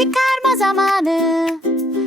Çıkarma zamanı.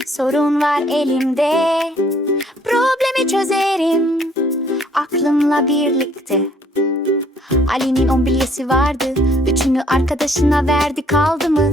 Sorun var elimde. Problemi çözerim Aklımla birlikte. Ali'nin on bilyesi vardı Üçünü arkadaşına verdi kaldı mı?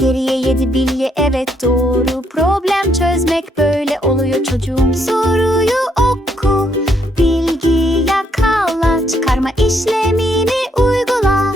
Geriye yedi bilye evet doğru. Problem çözmek böyle oluyor çocuğum. Soruyu oku Bilgi yakala. Çıkarma işlemini uygula.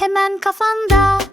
Hemen kafanda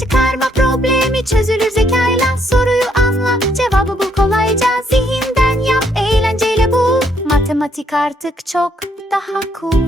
Çıkarma problemi çözülür zekayla. Soruyu anla cevabı bul kolayca. Zihinden yap eğlenceyle bul. Matematik artık çok daha cool.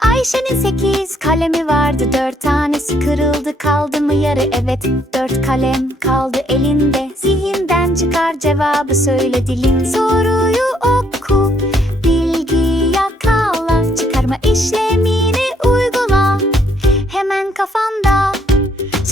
Ayşe'nin sekiz kalemi vardı. Dört tanesi kırıldı kaldı mı yarı? Evet dört kalem kaldı elinde. Zihinden çıkar cevabı söyle dilin. Soruyu oku Bilgi yakala. Çıkarma işlemini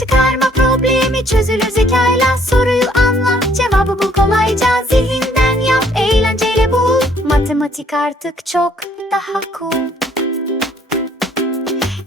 Çıkarma problemi çözülür zekayla. Soruyu anla cevabı bul kolayca. Zihinden yap eğlenceyle bul. Matematik artık çok daha cool.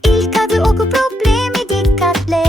İlk adı oku problemi dikkatle.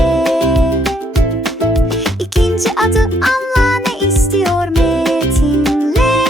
İkinci adı anla ne istiyor metinle.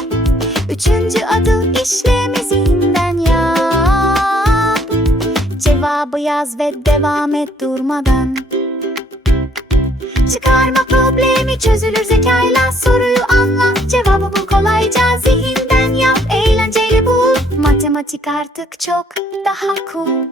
Üçüncü adı işlemi zihinden yap. Cevabı yaz ve devam et durmadan Çıkarma problemi çözülür zekayla Soruyu anla. Cevabı bul kolayca Zihinden yap. Eğlenceyle bul. Matematik artık çok daha cool.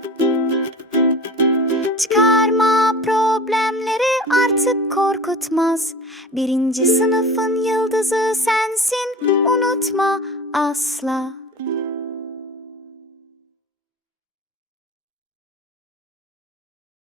Çıkarma problemleri artık korkutmaz. Birinci sınıfın yıldızı sensin. Unutma asla